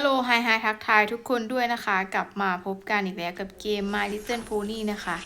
ฮัลโหลไฮไฮทักทายทุกคนด้วยนะคะ กลับมาพบกันอีกแล้วกับเกม My Little Pony นะคะ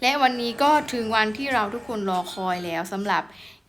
และวันนี้ก็ถึงวันที่เราทุกคนรอคอยแล้วสำหรับ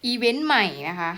อีเวนต์ใหม่นะคะ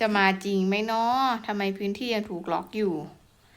จะมาจริงไหมเนาะทำไมพื้นที่ยังถูกล็อกอยู่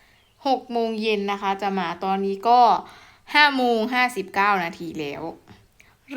6โมงเย็นนะคะ จะมาตอนนี้ก็5โมง59นาทีแล้ว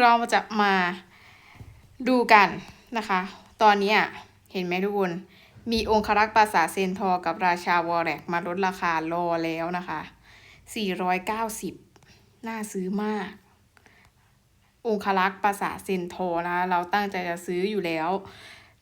เราจะมาดูกันนะคะ ตอนนี้เห็นไหมทุกคน มีองครักษ์ปราสาเซนทอร์กับราชาวอแรกมาลดราคารอแล้วนะคะ 490 น่าซื้อมาก องครักษ์ปราสาเซนทอร์นะคะเราตั้งใจจะซื้ออยู่แล้ว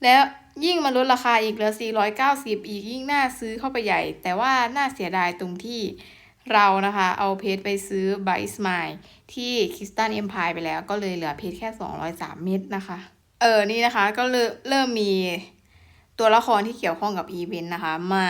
แล้วยิ่งมาลดราคาอีกเหลือ 490 อีกยิ่งน่าซื้อเข้าไปใหญ่ แต่ว่าน่าเสียดายตรงที่เรานะคะเอาเพชรไปซื้อไบส์มายที่คิสตันเอ็มพายไปแล้วก็เลยเหลือเพชรแค่ 203 เม็ดนะคะ เออนี่นะคะก็เริ่มเริ่มมี ตัวละครที่เกี่ยวข้องกับอีเวนต์นะคะ มา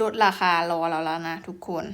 ลดราคารอเราแล้วนะทุกคน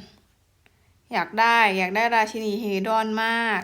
อยากได้อยากได้ราชินีเฮดอนมาก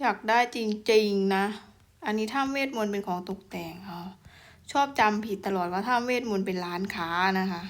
อยากได้จริงๆนะ อันนี้ถ้ำเวทมนต์เป็นของตกแต่งเขาชอบจำผิดตลอดว่าถ้ำเวทมนต์เป็นร้านค้านะคะ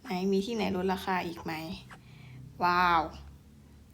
ไหนมีที่ไหนลดราคาอีกไหม ว้าว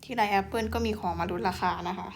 ที่ไดแอปเปิลก็มีของมาลดราคานะคะ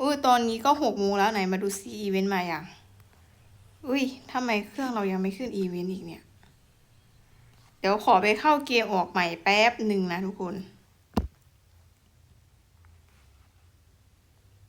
อุ้ยตอนนี้ก็หกโมงแล้วไหนมาดูซีอีเวนต์มาอย่างอุ้ยทำไมเครื่องเรายังไม่ขึ้นอีเวนต์อีกเนี่ย เดี๋ยวขอไปเข้าเกมออกใหม่แป๊บหนึ่งนะทุกคน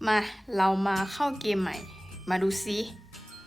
มาเรามาเข้าเกมใหม่ มาดูซิ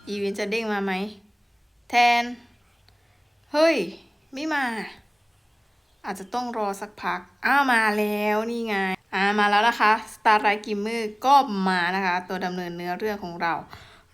อีเวนต์จะเด้งมาไหม แทน เฮ้ย ไม่มา อาจจะต้องรอสักพัก อ้าวมาแล้วนี่ไง อ่ามาแล้วนะคะ Star Light Glimmer ก็มานะคะ ตัวดำเนินเนื้อเรื่องของเรา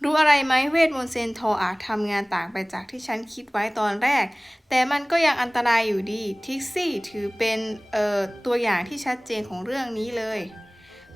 รู้อะไรไหมเวทมนต์เซนโทอาจทำงานต่างไปจากที่ฉันคิดไว้ตอนแรก แต่มันก็ยังอันตรายอยู่ดี ทิกซี่ถือเป็นเอ่อตัวอย่างที่ชัดเจนของเรื่องนี้เลย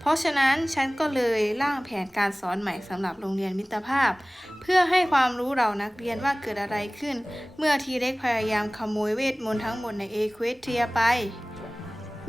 ราะฉะนั้นฉันก็เลยร่างแผนการสอนใหม่สำหรับโรงเรียนมิตรภาพ เพื่อให้ความรู้เรานักเรียนว่าเกิดอะไรขึ้น เมื่อทีเล็กพยายามขโมยเวทมนต์ทั้งหมดในเอเควสเทียไป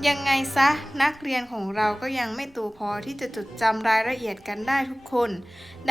ยังไงซะนักเรียนของเราก็ยังไม่โตพอที่จะจดจำรายละเอียดกันได้ทุกคน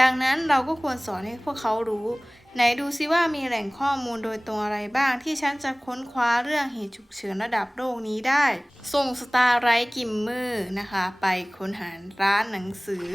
ดังนั้นเราก็ควรสอนให้พวกเขารู้ ไหนดูซิว่ามีแหล่งข้อมูลโดยตรงอะไรบ้างที่ฉันจะค้นคว้าเรื่องเหตุฉุกเฉินระดับโลกนี้ได้ ส่งสตาร์ไรกิมเมอร์นะคะ ไปค้นหาร้านหนังสือ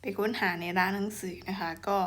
ไปค้นหาในร้านหนังสือนะคะ ก็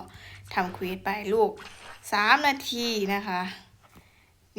ทำควสไปลูก 3 นาทีนะคะ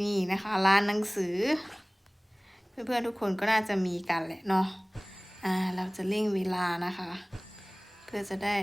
นี่นะคะร้านหนังสือ เพื่อนๆทุกคนก็น่าจะมีกันแหละเนาะอ่าเราจะเร่งเวลานะคะ เพื่อจะได้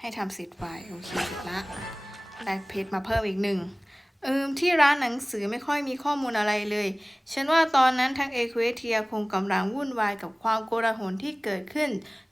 ให้ทำเสร็จไวโอเคเสร็จละได้เพจมาเพิ่มอีกหนึ่งเอิมที่ร้านหนังสือไม่ค่อยมีข้อมูลอะไรเลย ฉันว่าตอนนั้นทั้งเอควเทียคงกำลังวุ่นวายกับความโกลาหลที่เกิดขึ้น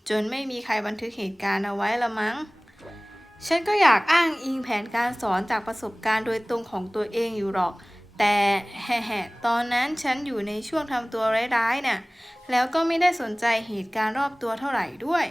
จนไม่มีใครบันทึกเหตุการณ์เอาไว้ละมั้ง ฉันก็อยากอ้างอิงแผนการสอนจากประสบการณ์โดยตรงของตัวเองอยู่หรอก แต่แห่ตอนนั้นฉันอยู่ในช่วงทำตัวร้ายๆเนี่ยแล้วก็ไม่ได้สนใจเหตุการณ์รอบตัวเท่าไหร่ด้วย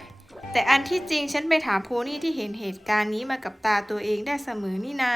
แต่อันที่จริงฉันไปถามโพนี่ที่เห็นเหตุการณ์นี้มากับตาตัวเองได้เสมอนี่นา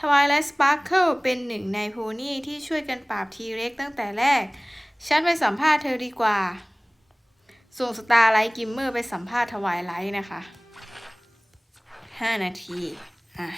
ทวายและสปาร์เคิลเป็นหนึ่งในโพนี่ที่ช่วยกันปราบทีเร็กตั้งแต่แรก ฉันไปสัมภาษณ์เธอดีกว่า ส่งสตาร์ไลท์กิมเมอร์ไปสัมภาษณ์ทวายไลท์นะคะ 5 นาที อะ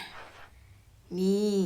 นี่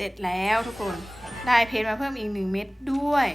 เสร็จแล้วทุกคนได้เพชรมาเพิ่มอีกหนึ่งเม็ดด้วย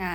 อะ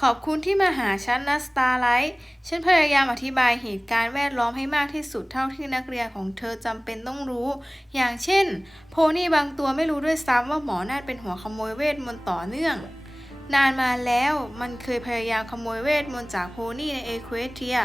ขอบคุณที่มาหาฉันนะสตาร์ไลท์ฉันพยายามอธิบายเหตุการณ์แวดล้อมให้มากที่สุดเท่าที่นักเรียนของเธอจำเป็นต้องรู้ อย่างเช่น โพนี่บางตัวไม่รู้ด้วยซ้ำว่าหมอนั่นเป็นหัวขโมยเวทมนต์ต่อเนื่อง นานมาแล้วมันเคยพยายามขโมยเวทมนต์จากโพนี่ในเอเควเทีย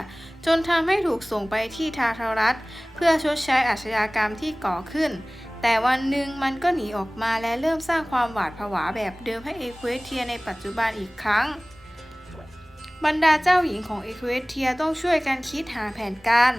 จนทำให้ถูกส่งไปที่ทาทารัสเพื่อชดใช้อาชญากรรมที่ก่อขึ้น แต่วันหนึ่งมันก็หนีออกมาและเริ่มสร้างความหวาดผวาแบบเดิมให้เอควสเทียในปัจจุบันอีกครั้ง บรรดาเจ้าหญิงของเอควสเทียต้องช่วยกันคิดหาแผนการ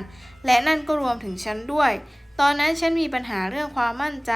และนั่นก็รวมถึงฉันด้วย ตอนนั้นฉันมีปัญหาเรื่องความมั่นใจ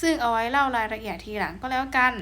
ซึ่งเอาไว้เล่ารายละเอียดทีหลังก็แล้วกัน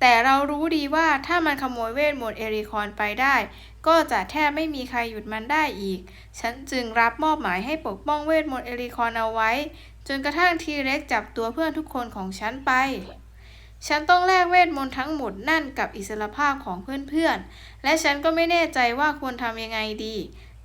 แต่เรารู้ดีว่าถ้ามันขโมยเวทมนต์เอริคอนไปได้ ก็จะแทบไม่มีใครหยุดมันได้อีก ฉันจึงรับมอบหมายให้ปกป้องเวทมนต์เอริคอนเอาไว้ จนกระทั่งทีเร็กจับตัวเพื่อนทุกคนของฉันไป ฉันต้องแลกเวทมนต์ทั้งหมดนั่นกับอิสรภาพของเพื่อนๆ และฉันก็ไม่แน่ใจว่าควรทำยังไงดี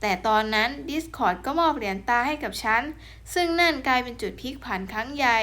แต่ตอนนั้น Discord ก็มอบเหรียญตาให้กับฉัน ซึ่งนั่นกลายเป็นจุดพลิกผันครั้งใหญ่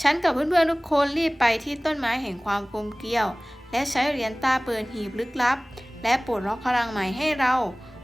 ฉันกับเพื่อนๆทุกคนรีบไปที่ต้นไม้แห่งความกลมเกลียว และใช้เหรียญตาเปิดหีบลึกลับ และปลดล็อกพลังใหม่ให้เรา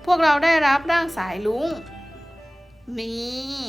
พวกเราได้รับร่างสายลุงนี่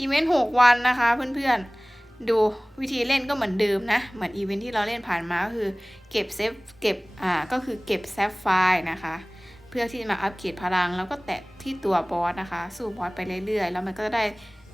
อีเวนต์หกวันนะคะเพื่อนๆ ดูวิธีเล่นก็เหมือนเดิมนะ เหมือนอีเวนต์ที่เราเล่นผ่านมาก็คือเก็บเซฟเก็บอ่าก็คือเก็บแซฟไฟล์นะคะ เพื่อที่จะมาอัปเกรดพลัง แล้วก็แตะที่ตัวบอสนะคะ สู้บอสไปเรื่อยๆ แล้วมันก็จะได้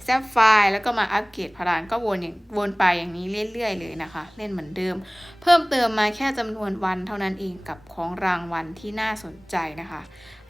แซฟไฟล์แล้วก็มาอัปเกรดพลังก็วนอย่างวนไปอย่างนี้เรื่อยๆเลยนะคะ เล่นเหมือนเดิม เพิ่มเติมมาแค่จำนวนวันเท่านั้นเองกับของรางวัลที่น่าสนใจนะคะ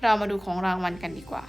เรามาดูของรางวัลกันดีกว่า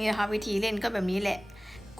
นี่นะคะวิธีเล่นก็แบบนี้แหละ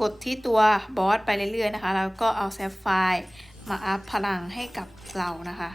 กดที่ตัวบอสไปเรื่อยๆนะคะ แล้วก็เอาแซฟไฟล์มาอัพพลังให้กับเรานะคะ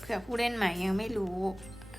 เผื่อผู้เล่นใหม่ยังไม่รู้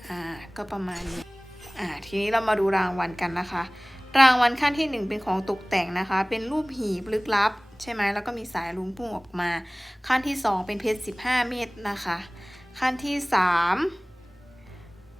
อ่า ก็ประมาณนี้ อ่า ทีนี้เรามาดูรางวัลกันนะคะ รางวัลขั้นที่หนึ่งเป็นของตกแต่งนะคะ เป็นรูปหีบลึกลับ ใช่ไหม แล้วก็มีสายลุงพุ่งออกมา ขั้นที่สองเป็นเพชร15 เม็ดนะคะ ขั้นที่สาม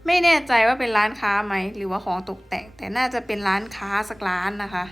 ไม่แน่ใจว่าเป็นร้านค้าไหมหรือว่าของตกแต่ง แต่น่าจะเป็นร้านค้าสักร้านนะคะ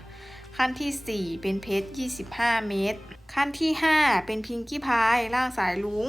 ขั้นที่ 4 เป็นเพชร 25 เม็ดขั้นที่ 5 เป็นพิงกี้พายร่างสายลุง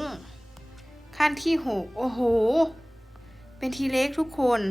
ขั้นที่ 6 โอ้โห เป็นทีเล็กทุกคน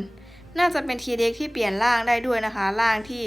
น่าจะเป็นทีเล็กที่เปลี่ยนร่างได้ด้วยนะคะ ร่างที่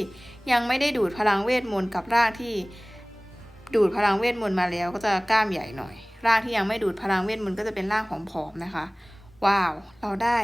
ยังไม่ได้ดูดพลังเวทมนต์กับร่างที่ดูดพลังเวทมนต์มาแล้วก็จะกล้ามใหญ่หน่อย ร่างที่ยังไม่ดูดพลังเวทมนต์ก็จะเป็นร่างผอมๆนะคะ ว้าว เราได้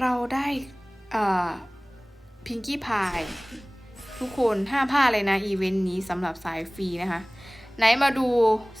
เราได้พิงกี้พายทุกคนห้ามพลาดเลยนะ อีเวนต์นี้สำหรับสายฟรีนะคะ ไหนมาดู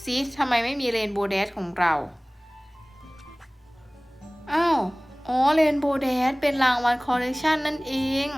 ซิทำไมไม่มีเรนโบว์แดชของเรา อ้าว อ๋อเรนโบว์แดชเป็นรางวัลคอลเลกชันนั่นเอง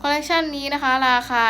คอลเลกชันนี้นะคะ ราคา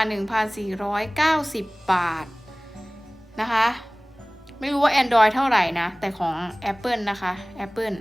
1,490 บาทนะคะ ไม่รู้ว่า Android เท่าไหร่นะ แต่ของ Apple นะคะ Apple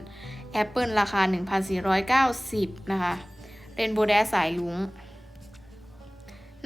Apple ราคา 1,490 นะคะเรนโบว์แดสายลุง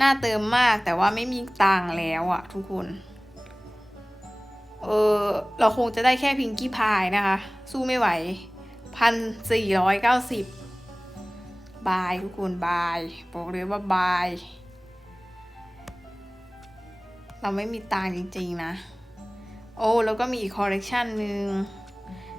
น่าเติมมากแต่ว่าไม่มีตังแล้วอะทุกคน เออเราคงจะได้แค่พิงกี้พายนะคะ สู้ไม่ไหวพันสี่ร้อยเก้าสิบบายทุกคนบาย บอกเลยว่าบาย เราไม่มีตังจริง ๆ นะ โอ้แล้วก็มีอีกคอลเลกชันหนึ่ง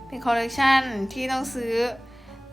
เป็นคอลเลกชันที่ต้องซื้อ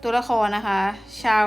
ตัวละครนะคะ ชาว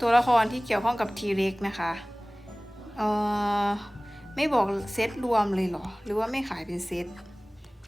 ตัวละครที่เกี่ยวข้องกับทีเร็กนะคะเออไม่บอกเซตรวมเลยเหรอ หรือว่าไม่ขายเป็นเซต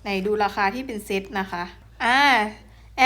ไหนดูราคาที่เป็นเซตนะคะ อ่า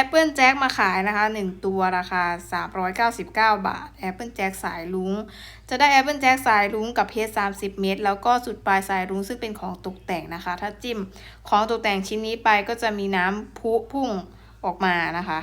Apple Jack มาขายนะคะ1ตัวราคา 399 บาท Apple Jack สายลุงจะได้ Apple Jack สายลุงกับเพชร30 เม็ดแล้วก็สุดปลายสายลุงซึ่งเป็นของตกแต่งนะคะ ถ้าจิ้มของตกแต่งชิ้นนี้ไปก็จะมีน้ำพุพุ่งออกมานะคะ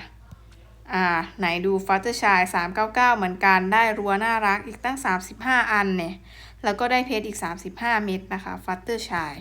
อ่าไหนดูฟัตเตอร์ชาย399 เหมือนกันได้รัวน่ารักอีกตั้ง 35 อันเนี่ย แล้วก็ได้เพชรอีก 35 เม็ดนะคะฟัตเตอร์ชาย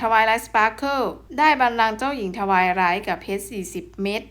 ทวายไลท์สปาร์เคิลได้บัลลังก์เจ้าหญิงทวายไลท์กับเพชร40เม็ด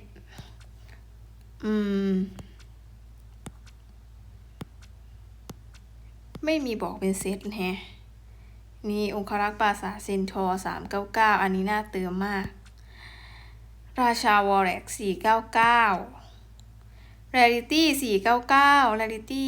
อืม ไม่มีบอกเป็นเซตแฮะนี่องครักษ์ปราสาทเซนทอร์399อันนี้น่าเติมมาก ราชาวอร์เร็ก499 Rarity 499 Rarity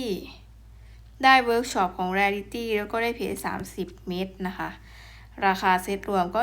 ได้เวิร์กช็อปของ Rarity แล้วก็ได้เพจ30เม็ดนะคะ ราคาเซตรวมก็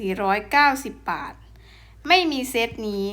1,490 บาท ไม่มีเซตนี้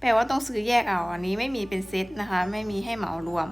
แปลว่าต้องซื้อแยกเอา อันนี้ไม่มีเป็นเซตนะคะ ไม่มีให้เหมารวม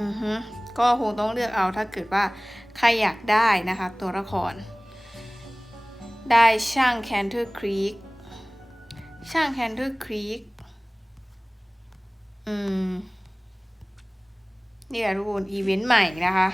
อือฮึก็คงต้องเลือกเอาถ้าเกิดว่าใครอยากได้นะคะ ตัวละคร ได้ช่างแคนเทอร์ครีกช่างแคนเทอร์ครีกอืม นี่แหละทุกคนอีเวนต์ใหม่นะคะ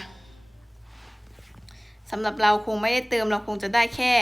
สำหรับเราคงไม่ได้เติมเราคงจะได้แค่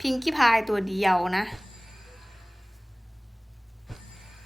พิงกี้พายตัวเดียวนะ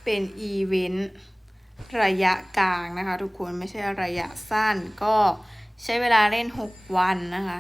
เป็นอีเวนต์ระยะกลางนะคะ ทุกคนไม่ใช่ระยะสั้นก็ใช้เวลาเล่น 6 วันนะคะ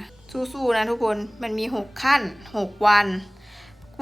สู้ๆนะทุกคนมันมี 6 ขั้น 6 วัน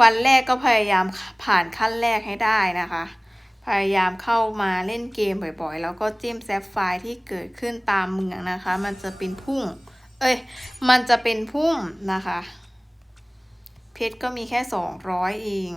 วันแรกก็พยายามผ่านขั้นแรกให้ได้นะคะ พยายามเข้ามาเล่นเกมบ่อยๆ แล้วก็จิ้มแซฟไฟล์ที่เกิดขึ้นตามเมืองนะคะ มันจะเป็นพุ่ง เอ้ย มันจะเป็นพุ่มนะคะ เพชรก็มีแค่200เอง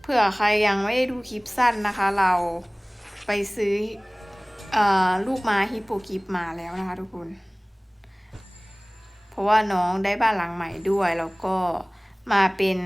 เผื่อใครยังไม่ได้ดูคลิปสั้นนะคะ เราไปซื้ออลูกม้าฮิปโปกิฟมาแล้วนะคะทุกคน เพราะว่าน้องได้บ้านหลังใหม่ด้วย แล้วก็มาเป็น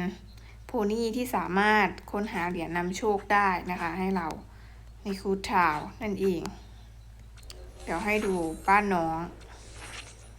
โพนี่ที่สามารถค้นหาเหรียญนำโชคได้นะคะ ให้เราในคูทาวนั่นเอง ดี๋ยวให้ดูบ้านน้อง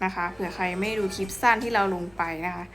นะคะเผื่อใครไม่ดูคลิปสั้นที่เราลงไปนะคะ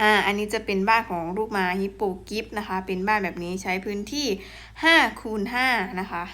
อ่า อันนี้จะเป็นบ้านของลูกม้าฮิปโปกิฟนะคะ เป็นบ้านแบบนี้ใช้พื้นที่5คูณ5นะคะ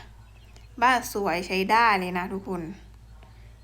บ้านสวยใช้ได้เลยนะทุกคน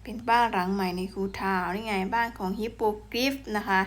เป็นบ้านหลังใหม่ในคูทาวน์นี่ไงบ้านของฮิปโปกิฟนะคะ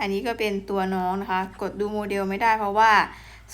อันนี้ก็เป็นตัวน้องนะคะ กดดูโมเดลไม่ได้เพราะว่า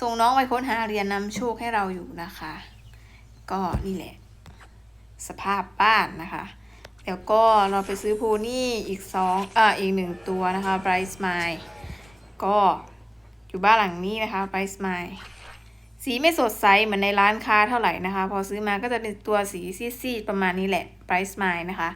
ส่งน้องไปค้นหาเรียนนำโชคให้เราอยู่นะคะ ก็นี่แหละ สภาพบ้านนะคะแล้วก็เราไปซื้อโพนี่อีกสองอ่าอีกหนึ่งตัวนะคะ Bright Smile ก็อยู่บ้านหลังนี้นะคะ Bright Smile สีไม่สดใสเหมือนในร้านค้าเท่าไหร่นะคะ พอซื้อมาก็จะเป็นตัวสีซีดๆประมาณนี้แหละ Bright Smile นะคะ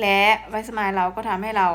และ Bright Smile เราก็ทำให้เรา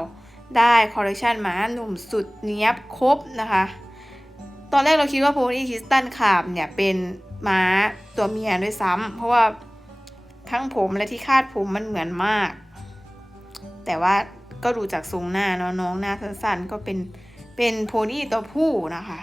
ได้คอลเลคชันหมาหนุ่มสุดเนี้ยบครบนะคะ ตอนแรกเราคิดว่าโพนี่คิสตันคาบเนี่ยเป็นม้าตัวเมียด้วยซ้ำเพราะว่า ทั้งผมและที่คาดผมมันเหมือนมาก แต่ว่าก็ดูจากทรงหน้าเนาะน้องหน้าสั้นๆ ก็เป็นเป็นโพนี่ตัวผู้นะคะ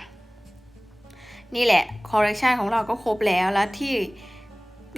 นี่แหละคอลเลคชันของเราก็ครบแล้วแล้วที่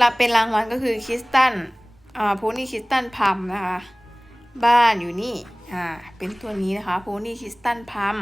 รับเป็นรางวัลก็คือคริสตันอ่าโพนี่คริสตันพัมนะคะ บ้านอยู่นี่อ่าเป็นตัวนี้นะคะโพนี่คริสตันพัม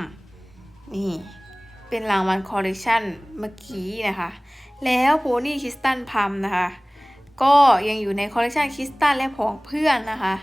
นี่เป็นรางวัลคอลเลกชันเมื่อกี้นะคะ แล้วโพนี่คริสตันพัมนะคะ ก็ยังอยู่ในคอลเลกชันคริสตันและผองเพื่อนนะคะ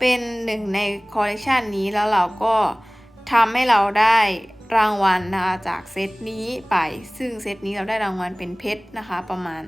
เป็นหนึ่งในคอลเลกชันนี้แล้วเราก็ทำให้เราได้รางวัลนะคะจากเซตนี้ไป ซึ่งเซตนี้เราได้รางวัลเป็นเพชรนะคะ ประมาณ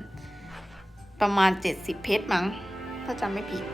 ประมาณ 70 เพชรมั้ง ถ้าจำไม่ผิด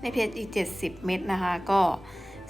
ในเพชรอีก 70 เม็ดนะคะ ก็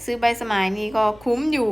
ซื้อใบสมายนี่ก็คุ้มอยู่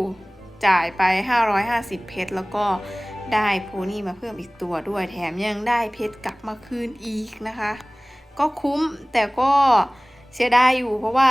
จ่ายไป 550 เพชรแล้วก็ ได้โพนี่มาเพิ่มอีกตัวด้วยแถมยังได้เพชรกลับมาคืนอีกนะคะ ก็คุ้มแต่ก็เสียดายอยู่เพราะว่า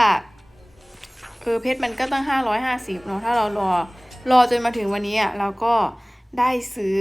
เออเพชรมันก็ตั้ง 550เนาะถ้าเรารอรอจนมาถึงวันนี้อะเราก็ได้ซื้อ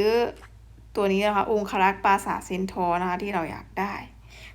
ตัวนี้นะคะ องครักษ์ปราสาทเซนทอนะคะที่เราอยากได้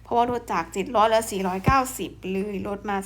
เพราะว่าลดจาก 700แล้ว 490 เลยลดมา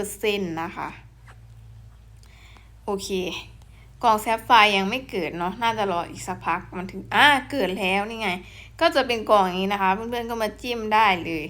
30%นะคะ โอเค กล่องแซฟไฟร์ยังไม่เกิดเนาะน่าจะรออีกสักพักมันถึงอ่าเกิดแล้วนี่ไง ก็จะเป็นกล่องอย่างนี้นะคะ เพื่อนๆก็มาจิ้มได้เลย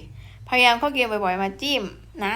พยายามเข้าเกมบ่อยๆมาจิ้มนะ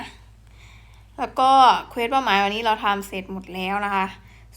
แล้วก็เควสเป้าหมายวันนี้เราทำเสร็จหมดแล้วนะคะ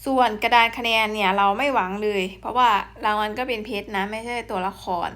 ส่วนกระดานคะแนนเนี่ยเราไม่หวังเลย เพราะว่ารางวัลก็เป็นเพชรนะ ไม่ใช่ตัวละคร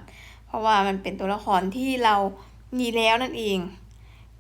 เพราะว่ามันเป็นตัวละครที่เรามีแล้วนั่นเอง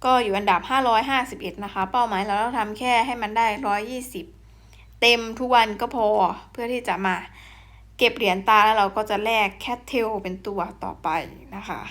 ก็อยู่อันดับ 551 นะคะ เป้าหมายเราต้องทำแค่ให้มันได้ 120 เต็มทุกวันก็พอเพื่อที่จะมาเก็บเหรียญตาแล้วเราก็จะแลกแคทเทลเป็นตัวต่อไปนะคะ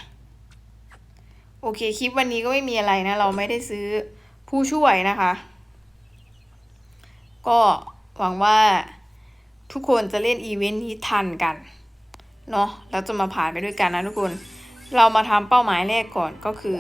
โอเคคลิปวันนี้ก็ไม่มีอะไรนะ เราไม่ได้ซื้อผู้ช่วยนะคะ ก็หวังว่าทุกคนจะเล่นอีเวนต์นี้ทันกันเนาะแล้วจะมาผ่านไปด้วยกันนะทุกคน เรามาทำเป้าหมายแรกก่อนก็คือ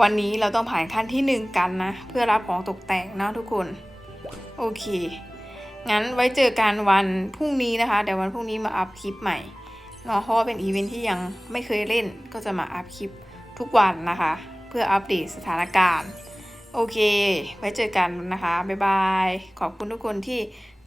วันนี้เราต้องผ่านขั้นที่หนึ่งกันนะ เพื่อรับของตกแต่งนะทุกคน โอเค งั้นไว้เจอกันวันพรุ่งนี้นะคะ เดี๋ยววันพรุ่งนี้มาอัพคลิปใหม่เนาะเพราะว่าเป็นอีเวนท์ที่ยังไม่เคยเล่นก็จะมาอัพคลิปทุกวันนะคะ เพื่ออัปเดตสถานการณ์ โอเค ไว้เจอกันนะคะ บ๊ายบาย ขอบคุณทุกคนที่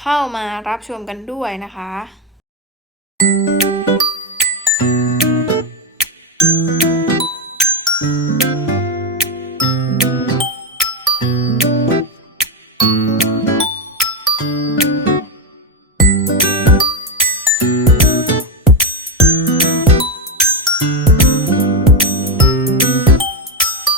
เข้ามารับชมกันด้วยนะคะ